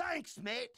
Thanks, mate.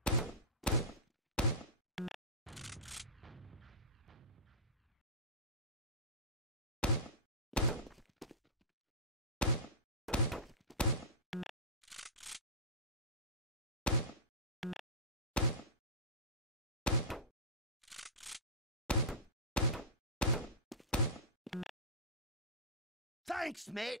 Thanks, mate.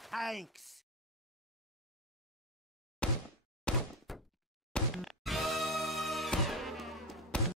Hey, thanks.